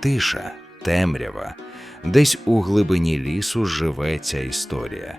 Тиша, темрява, десь у глибині лісу живе ця історія.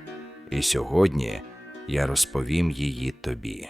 І сьогодні я розповім її тобі.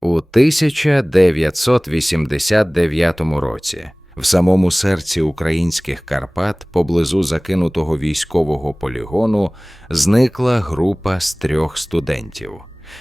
У 1989 році в самому серці українських Карпат, поблизу закинутого військового полігону, зникла група з трьох студентів.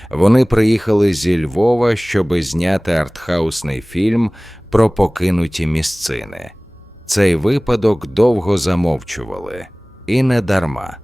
Вони приїхали зі Львова, щоби зняти артхаусний фільм про покинуті місцини. Цей випадок довго замовчували, і не дарма.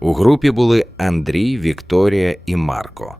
У групі були Андрій, Вікторія і Марко.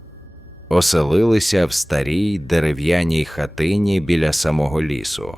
Оселилися в старій дерев'яній хатині біля самого лісу.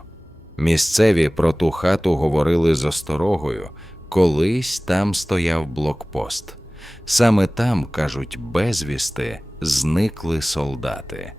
Місцеві про ту хату говорили з осторогою, колись там стояв блокпост. Саме там, кажуть, безвісти зникли солдати.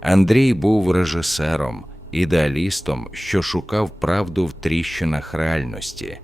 Андрій був режисером, ідеалістом, що шукав правду в тріщинах реальності.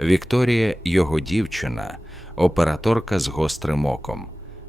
Вікторія його дівчина, операторка з гострим оком.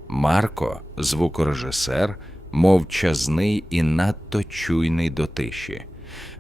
Марко, звукорежисер, мовчазний і надто чуйний до тиші.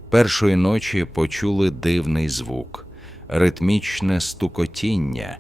Першої ночі почули дивний звук, ритмічне стукотіння,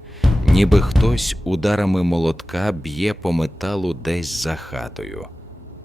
ніби хтось ударами молотка б'є по металу десь за хатою.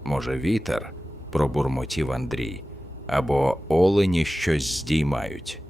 Може, вітер, пробурмотів Андрій, або олені щось здіймають.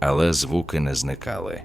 Але звуки не зникали,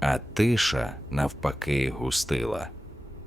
а тиша, навпаки, густила.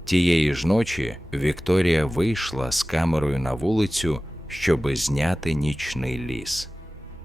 Тієї ж ночі Вікторія вийшла з камерою на вулицю, щоби зняти нічний ліс.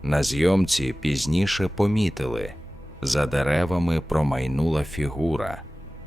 На зйомці пізніше помітили за деревами промайнула фігура.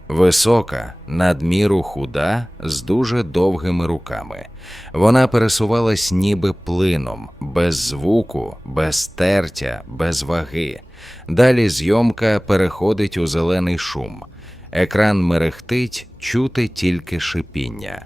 Висока, надміру худа, з дуже довгими руками. Вона пересувалась ніби плином, без звуку, без тертя, без ваги. Далі зйомка переходить у зелений шум. Екран мерехтить, чути тільки шипіння.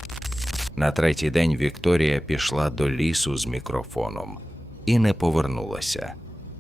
На третій день Вікторія пішла до лісу з мікрофоном і не повернулася.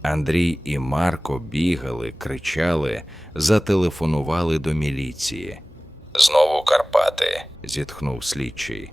Андрій і Марко бігали, кричали, зателефонували до міліції. Знову Карпати, зітхнув слідчий.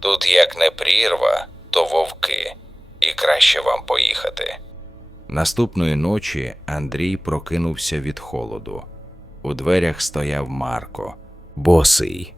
Тут як не прірва, то вовки, і краще вам поїхати. Наступної ночі Андрій прокинувся від холоду. У дверях стояв Марко, босий,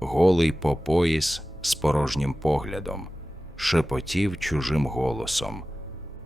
голий по пояс з порожнім поглядом, шепотів чужим голосом.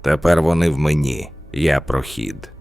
Тепер вони в мені, я прохід.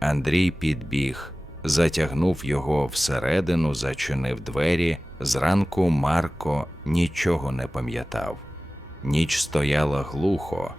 Андрій підбіг, затягнув його всередину, зачинив двері. Зранку Марко нічого не пам'ятав. Ніч стояла глухо,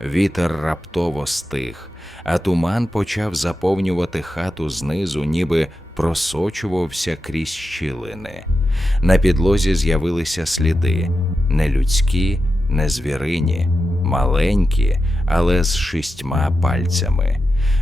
вітер раптово стих, а туман почав заповнювати хату знизу, ніби просочувався крізь щілини. На підлозі з'явилися сліди не людські, не звірині, маленькі, але з шістьма пальцями.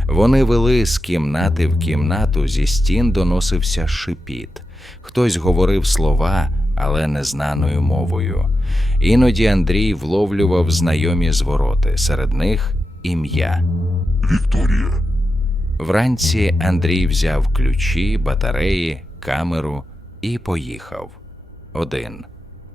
Вони вели з кімнати в кімнату, зі стін доносився шипіт. Хтось говорив слова, але незнаною мовою. Іноді Андрій вловлював знайомі звороти, серед них ім'я. Вікторія, Вранці Андрій взяв ключі, батареї, камеру і поїхав. Один.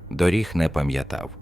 Доріг не пам'ятав.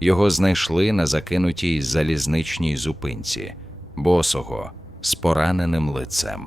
Його знайшли на закинутій залізничній зупинці, босого, з пораненим лицем.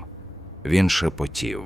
Він шепотів.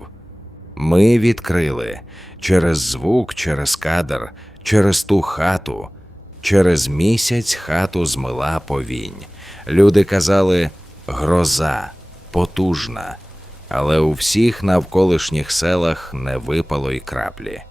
Ми відкрили через звук, через кадр, через ту хату. Через місяць хату змила повінь. Люди казали гроза, потужна, але у всіх навколишніх селах не випало й краплі.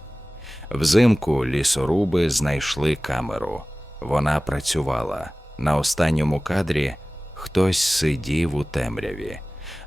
Взимку лісоруби знайшли камеру. Вона працювала. На останньому кадрі хтось сидів у темряві,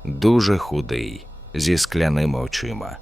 дуже худий, зі скляними очима,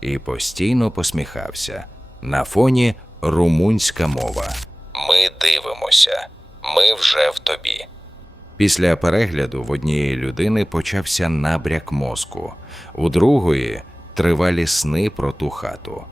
і постійно посміхався. На фоні румунська мова. Ми дивимося, ми вже в тобі. Після перегляду в однієї людини почався набряк мозку, у другої тривалі сни про ту хату.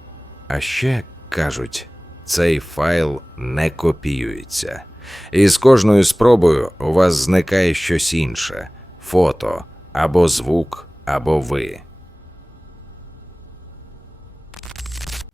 А ще кажуть, цей файл не копіюється. І з кожною спробою у вас зникає щось інше фото або звук, або ви.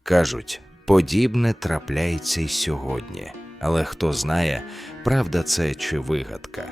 Кажуть, подібне трапляється й сьогодні. Але хто знає, правда це чи вигадка.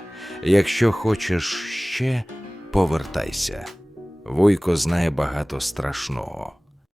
Якщо хочеш ще, повертайся. Вуйко знає багато страшного.